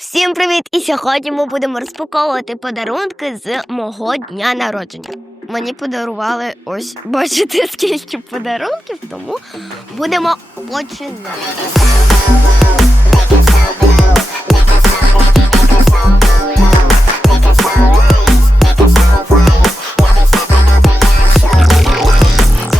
Всім привіт! І сьогодні ми будемо розпаковувати подарунки з мого дня народження. Мені подарували ось бачите скільки подарунків, тому будемо починати.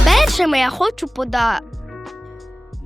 Першими я хочу пода...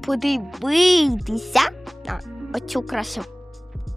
подивитися на оцю красу.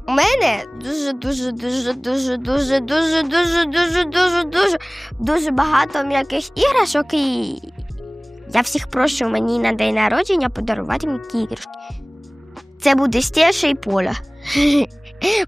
У мене дуже, дуже, дуже, дуже, дуже, дуже, дуже, дуже, дуже, дуже, дуже багато м'яких іграшок і я всіх прошу мені на день народження подарувати м'які іграшки. Це буде Стеша і Поля.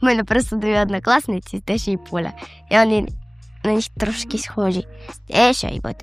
У мене просто дві однокласниці Стеша і Поля. І вони на них трошки схожі. Стеша і от.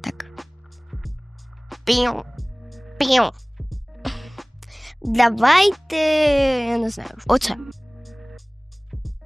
Так. Піу. Піу. Давайте. Я не знаю. Оце.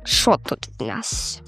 Що тут в нас?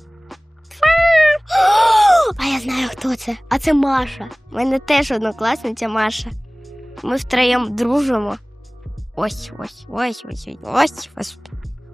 А я знаю, хто це. А це Маша. У мене теж однокласниця Маша. Ми втроєм дружимо. Ось, ось, ось, ось, ось, ось,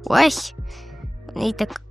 ось. І так,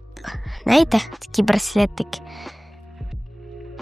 знаєте, такі браслетики.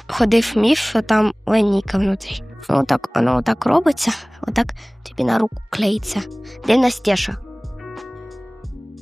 Ходив міф, що там Леніка внутрі. Ну так, воно отак робиться, отак тобі на руку клеїться. Де на стеша?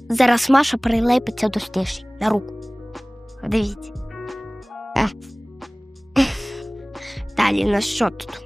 Зараз Маша прилепиться до стеші на руку. Дивіться. А. Далі на що тут?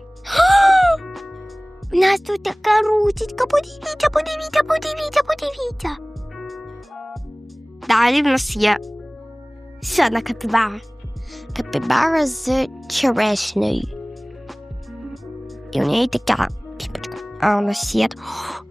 У нас тут така ручечка. Подивіться, подивіться, подивіться, подивіться. Далі в нас є ще одна капібара. Капібара з черешнею. І у неї така піпочка. А вона сіт.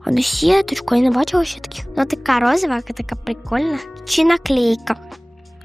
Вона сіточку, я не бачила ще таких. Ну така розова, така прикольна. Чи наклейка.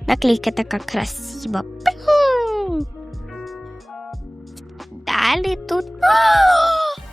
Наклейка така красива. Далі тут.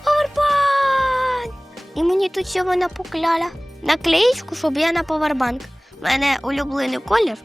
Повербанк! І мені тут ще вона покляла. Наклеєчку, щоб я на повербанк. У мене улюблений колір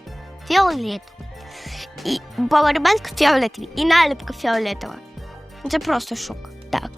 фіолет. І повербанк фіолетовий, і наліпка фіолетова. Це просто шок. Так.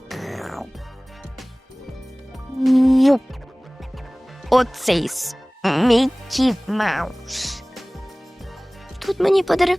Йоп. Оцей Мікі Маус. Тут мені подарив.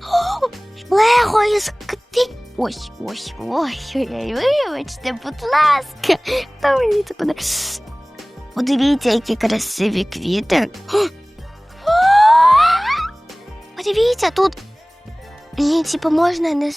Лего із кти. Ось, ось, ось, ой, вибачте, будь ласка. Хто мені це подарив? Подивіться, які красиві квіти. Подивіться, тут. Мені, типу, можна не.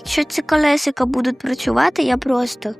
Якщо ці колесика будуть працювати, я просто.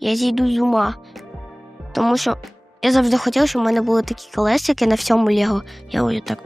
Я зійду з ума. Тому що я завжди хотіла, щоб в мене були такі колесики на всьому Лего. Я ось так.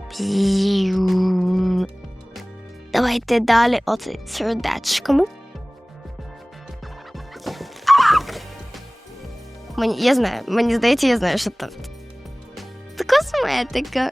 Давайте далі оце сердечком. Мені, я знаю, мені здається, я знаю, що там. Це косметика.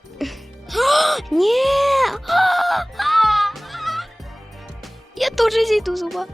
Ні! Я теж зійду з ума.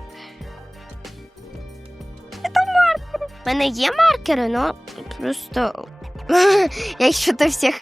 У мене є маркери, але просто я що-то всіх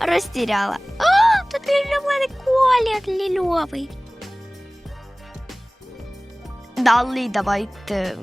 розтіряла. О, тут мій улюблений колір лільовий. Далі давайте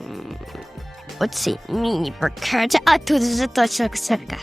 оці міні-пакети, а тут вже точно ксерка.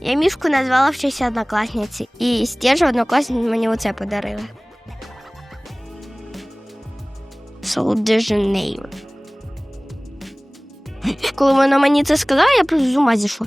Я мішку назвала в честь однокласниці, і тієї однокласниці мені оце подарили. Сол де. Коли вона мені це сказала, я просто з ума зійшла.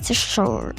Це що?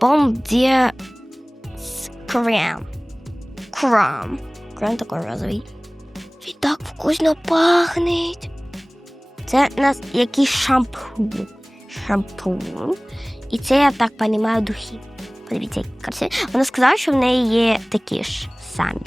Бомде крем. Крем. Крем такий розовий. Він так вкусно пахне. Це у нас якийсь шампунь. Шампунь. І це, я так розумію, духи. Подивіться, які красиві. Вона сказала, що в неї є такі ж самі.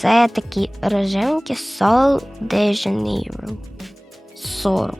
Це такі рожевенькі Sol de Janeiro. 40.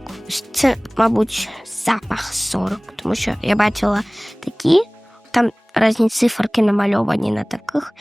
Це, мабуть, запах 40, тому що я бачила такі, там різні циферки намальовані на таких.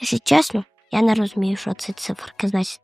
Якщо чесно, я не розумію, що це циферки значить.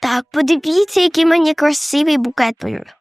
Так, подивіться, який мені красивий букет подарував.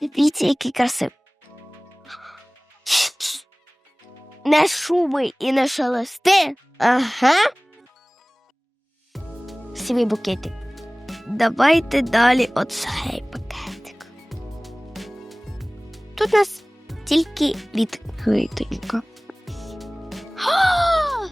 Дивіться, який красивий. Не шуми і не шелести. Ага. Красивий букетик. Давайте далі оцей пакетик. тут у нас тільки літинка.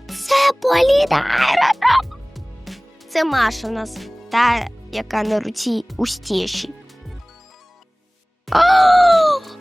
Це Поліна аеродром. Це Маша у нас, та, яка на руці у стєші. О,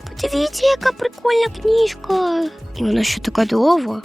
подивіться, яка прикольна книжка. І вона ще така довга.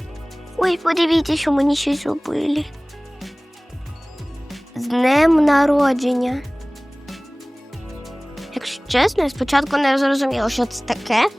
Ой, подивіться, що мені щось зробили. Днем народження. Якщо чесно, я спочатку не зрозуміла, що це таке.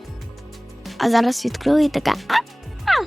А зараз відкрила і така. А, а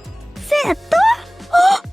це то? О!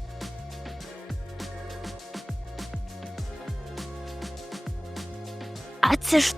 А це ж.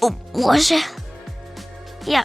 О Боже. Я,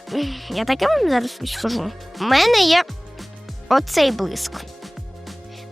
я таке вам зараз скажу. У мене є оцей блиск.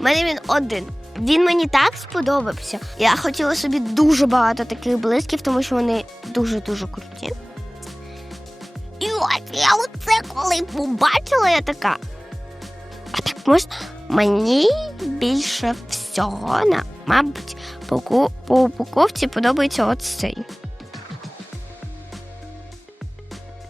У мене він один. Він мені так сподобався. Я хотіла собі дуже багато таких блисків, тому що вони дуже-дуже круті. І от я оце коли побачила, я така. А так можна мені більше всього, на, мабуть, по, упаковці подобається оцей.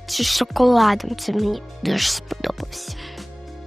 Чи шоколадом це мені дуже сподобався.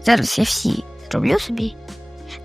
Зараз я всі зроблю собі.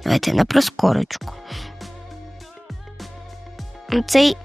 Давайте на проскорочку. Цей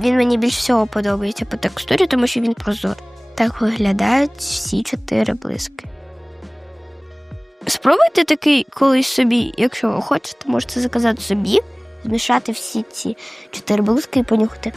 він мені більш всього подобається по текстурі, тому що він прозорий. Так виглядають всі чотири блиски. Спробуйте такий колись собі, якщо ви хочете, можете заказати собі, змішати всі ці чотири блиски і понюхати.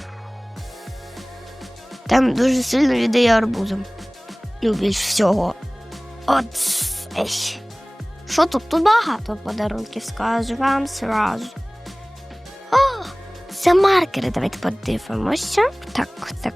Там дуже сильно віддає арбузом. Ну, більш всього. От. цей. Що тут? Тут багато подарунків, скажу вам зразу. О, це маркери. Давайте подивимося. Так, так.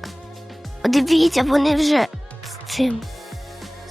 Дивіться, вони вже з цим.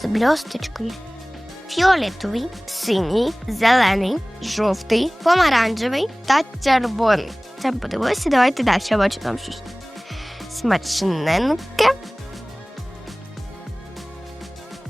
З бльосточкою. Фіолетовий, синій, зелений, жовтий, помаранчевий та червоний. Це ми подивилися, давайте далі. Я бачу там щось смачненьке.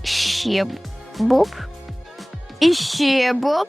Ще боб. І ще боб.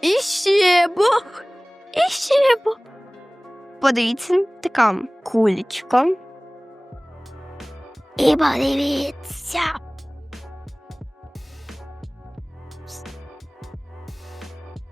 І ще боб. І ще боб. Подивіться, така кулечка. І подивіться.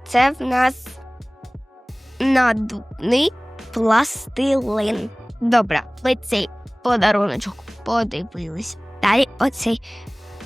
Це в нас надувний пластилин. Добре, ми цей подаруночок подивились. Далі оцей.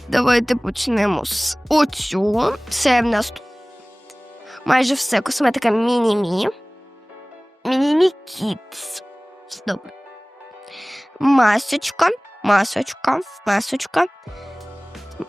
Давайте почнемо з оцього. Це в нас тут майже все косметика Міні-Мі. Міні-Мі Кітс. Добре. Масочка, масочка, масочка,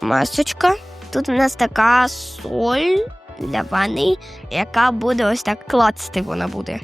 масочка. Тут у нас така соль для ванни, яка буде ось так клацати вона буде.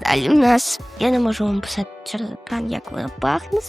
Далі у нас. Я не можу вам писати через екран, як вона пахне.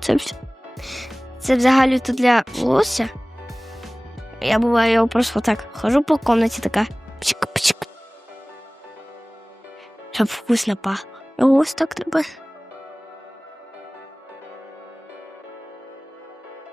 Це все. Це взагалі тут для волосся. Я буваю, я просто так хожу по комнаті така пчик-пчик. Щоб вкусно пахло. Ось так треба.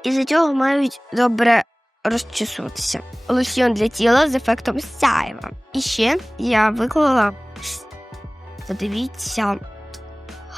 І за цього мають добре розчесуватися. Лосьйон для тіла з ефектом сяєва. І ще я виклала. Подивіться.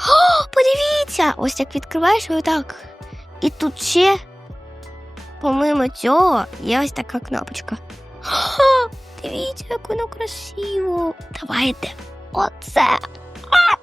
О, подивіться! Ось як відкриваєш і отак. І тут ще, помимо цього, є ось така кнопочка. О, дивіться, як воно красиво. Давайте. Оце.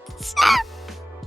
Оце.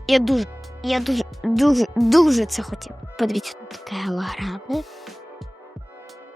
Я дуже, я дуже, дуже, дуже це хотів. Подивіться, тут таке голограмне.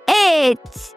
Еть!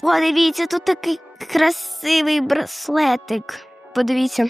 Подивіться, тут такий красивий браслетик. Подивіться,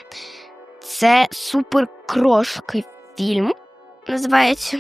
це супер крошки фільм. Називається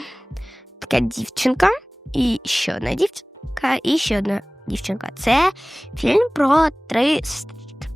така дівчинка. І ще одна дівчинка, і ще одна дівчинка. Це фільм про три сестрички.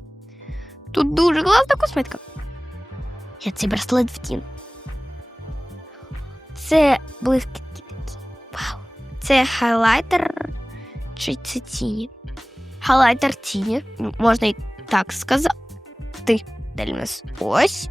Тут дуже класна косметика. Я цей браслет втім. Це блискітки такі. Вау. Це хайлайтер чи це тіні? Хайлайтер тіні. Ну, Можна і так сказати. Далі у нас ось.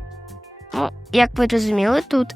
Ну, як ви розуміли, тут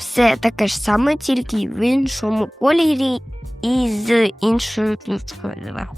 все таке ж саме, тільки в іншому кольорі і з іншою плюшкою зверху.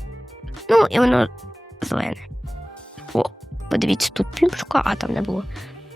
Ну, і воно зелене. О, подивіться, тут плюшка, а там не було.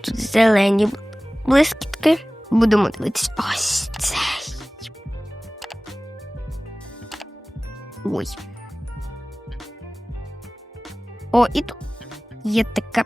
Тут зелені блискітки. Будемо дивитися. Ось цей. Ой. О, і тут є така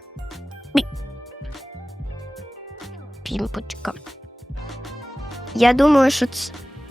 пі- пімпочка. Я думаю, що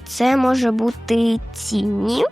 це, може бути тіні.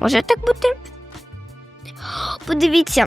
Може так бути? Подивіться.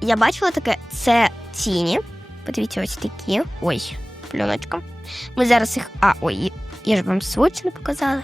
Я бачила таке, це тіні. Подивіться, ось такі. Ой, пленочка. Ми зараз їх. А, ой, я ж вам сводч не показала.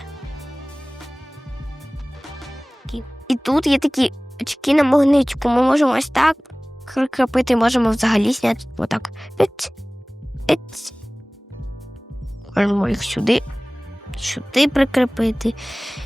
І тут є такі очки на магнитику. Ми можемо ось так прикріпити, можемо взагалі зняти отак. Ет, ет. Можемо їх сюди, сюди прикріпити,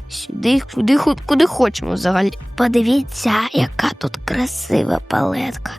сюди, куди, куди хочемо взагалі. Подивіться, яка тут красива палетка.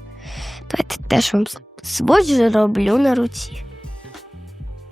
Давайте теж вам сводч зроблю на руці.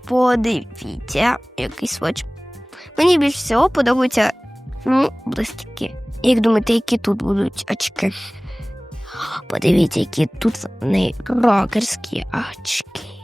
Подивіться, який сводч. Мені більш всього подобаються ну, блистки. Як думаєте, які тут будуть очки? Подивіться, які тут вони рокерські очки.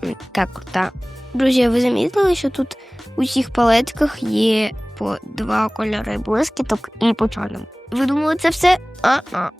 Така крута. Друзі, ви замітили, що тут у всіх палетках є по два кольори блискіток і по чорному. Ви думали, це все? А-а.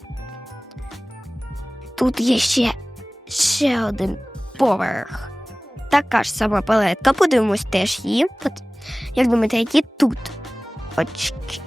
Тут є ще, ще один поверх. Така ж сама палетка. Подивимось теж її. От, як думаєте, які тут очки?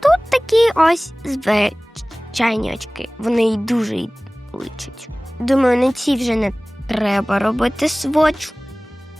Тут такі ось звичайні очки. Вони й дуже личать. Думаю, на ці вже не треба робити сводч,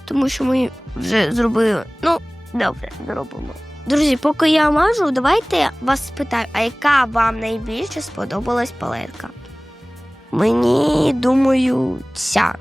тому що ми вже зробили. Ну, добре, зробимо. Друзі, поки я мажу, давайте вас спитаю, а яка вам найбільше сподобалась палетка? Мені думаю, ця.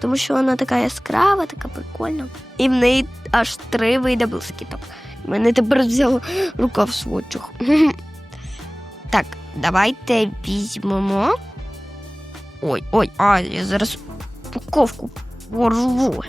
Тому що вона така яскрава, така прикольна. І в неї аж три види блискіток. Мене тепер взяла рука в сводчах. Так, давайте візьмемо. Ой, ой, а я зараз упаковку порву.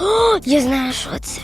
О, я знаю, що це.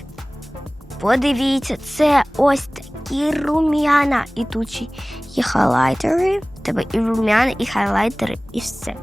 Подивіться, це ось такі рум'яна. І тут ще є хайлайтери. Тебе і рум'яна, і хайлайтери, і все.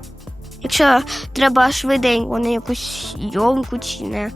Якщо треба швиденько на якусь йомку чи не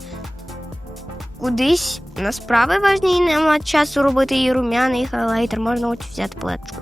кудись на справи важні нема часу робити і рум'яний, і хайлайтер, можна ось взяти палетку,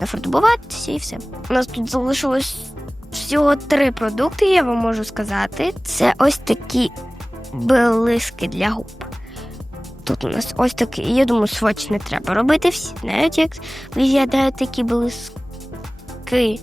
нафарбуватися і все. У нас тут залишилось всього три продукти, я вам можу сказати. Це ось такі блиски для губ. Тут у нас ось такий, я думаю, сводч не треба робити. Всі знають, як виглядають такі блиски.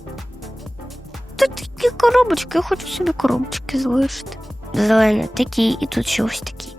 Тут такі коробочки, я хочу собі коробочки залишити. Зелені такі, і тут ще ось такі.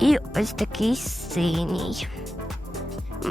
І ось такий синій.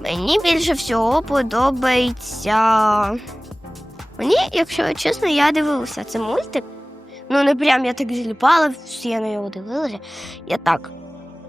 Мені більше всього подобається. Мені, якщо чесно, я дивилася цей мультик. Ну, не прям я так зліпала, всі я на його дивилася. Я так.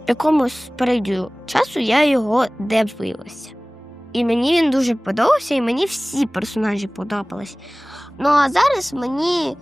Якомусь періоду часу я його дивилася. І мені він дуже подобався, і мені всі персонажі подобались. Ну а зараз мені.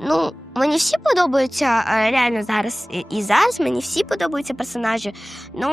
Ну, мені всі подобаються реально зараз. І зараз мені всі подобаються персонажі. Ну,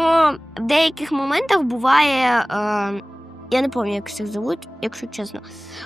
в деяких моментах буває. Е, я не пам'ятаю, як їх звуть, якщо чесно.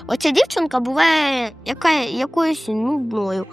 Оця дівчинка буває яка, якоюсь нудною.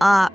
А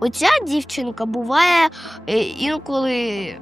оця дівчинка буває е, інколи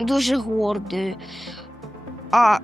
дуже гордою. А,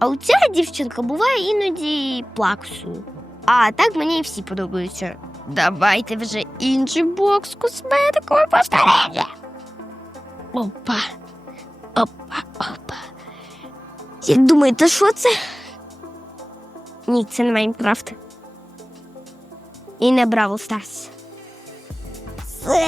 а оця дівчинка буває іноді плаксою. А так мені і всі подобаються. Давайте вже інший бокс косметикою повторення. Опа. Опа, опа. Думаєте, що це? Ні, це не Майнкрафт. І не Бравл Старс. Це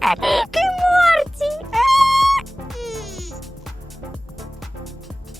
Рік і Морті.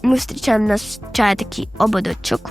Ми зустрічаємо наш чай такий ободочок.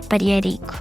Тепер є рік.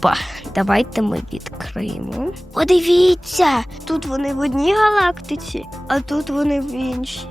Па, давайте ми відкриємо. Подивіться! Тут вони в одній галактиці, а тут вони в іншій.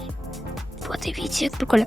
Подивіться, як прикольно.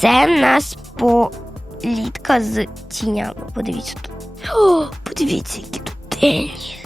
Це в нас політка з тінями. Подивіться тут. О, подивіться, які тут тені.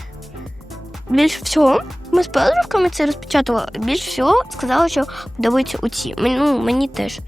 Більше всього, ми з подружками це розпечатали. Більше всього сказали, що подобаються оці. Ну, мені теж.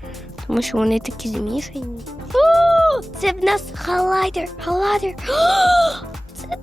Тому що вони такі змішані. О, це в нас халайдер, халайдер. О, Це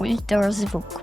Ультразвук.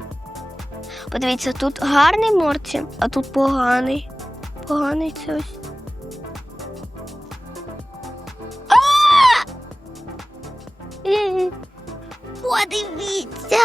Подивіться, тут гарний Морті, а тут поганий. Поганий це ось. Подивіться,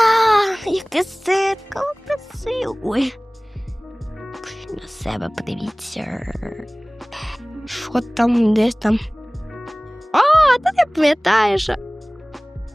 яке зеркало красиве. На себе подивіться. Що там, десь там? А, та ти пам'ятаєш.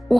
О,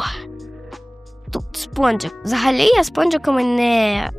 тут спонжик. Взагалі я спонжиками не,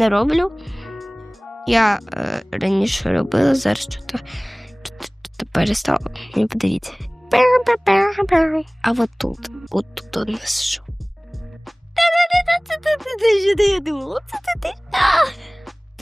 не роблю. Я е, раніше робила, зараз що-то, перестала. І подивіться. А от тут, от тут у нас що?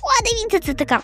Подивіться, це така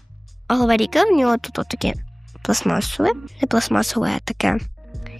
говоріка, в нього тут от таке пластмасове, не пластмасове, а таке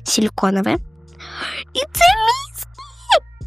силіконове. І це мізки.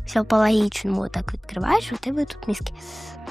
Все по логічному так відкриваєш, у тебе тут мізки.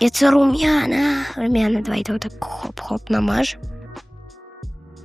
І це рум'яна. Рум'яна, давайте отак хоп-хоп намажемо.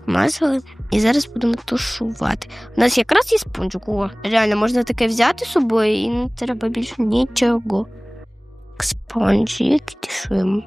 Мазали. І зараз будемо тушувати. У нас якраз є спонжик. О, реально, можна таке взяти з собою і не треба більше нічого. Спонжик тішуємо.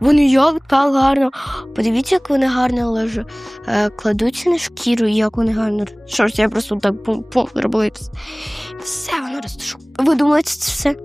Вони як так гарно. Подивіться, як вони гарно лежать, е, кладуться на шкіру, як вони гарно. Що ж, я просто так пум-пум зробила. все. Воно розташу. Ви думаєте, це все?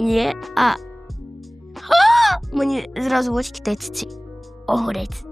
Ні, а. Мені зразу в очі кидається ці огурець.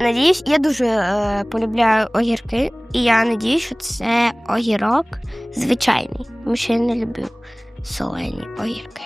Надіюсь, я дуже е, полюбляю огірки, і я надіюсь, що це огірок звичайний, тому що я не люблю солені огірки.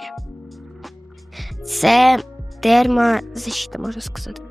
Це термозащита, можна сказати.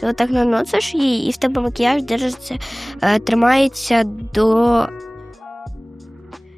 Ти отак наносиш її, і в тебе макіяж держиться, е, тримається до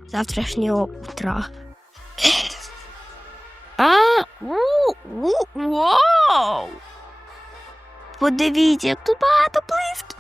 завтрашнього утра. А, у, у, вау! Подивіться, як тут багато блисків.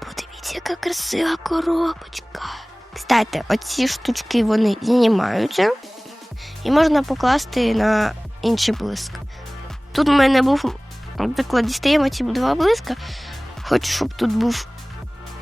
Подивіться, яка красива коробочка. Кстати, оці штучки вони знімаються і можна покласти на інший блиск. Тут у мене був, наприклад, дістаємо ці два блиска. Хочу, щоб тут був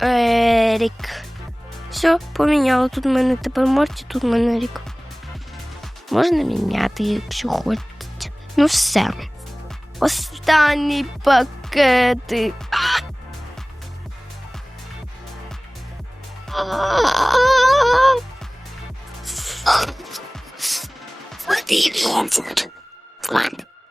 Ерік. Все, поміняло. Тут у мене тепер Морті, тут у мене рік. Можна міняти, якщо хочете. Ну все. Останній пакетик.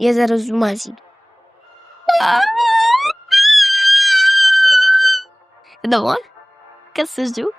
Я зараз змазю. Давай. Я сиджу.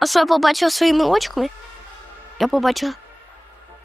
А що я побачила своїми очками? Я побачила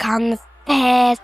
конфети.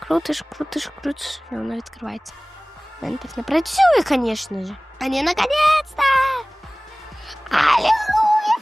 Крутиш, крутиш, крутиш. І воно відкривається. У мене так не працює, звісно ж. А не наконец-то! Аллилуйя!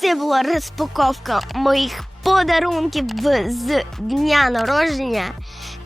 Це була розпаковка моїх подарунків з дня народження.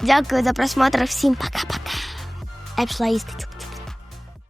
Дякую за просмотр. Всім пока-пока. Я пішла їсти.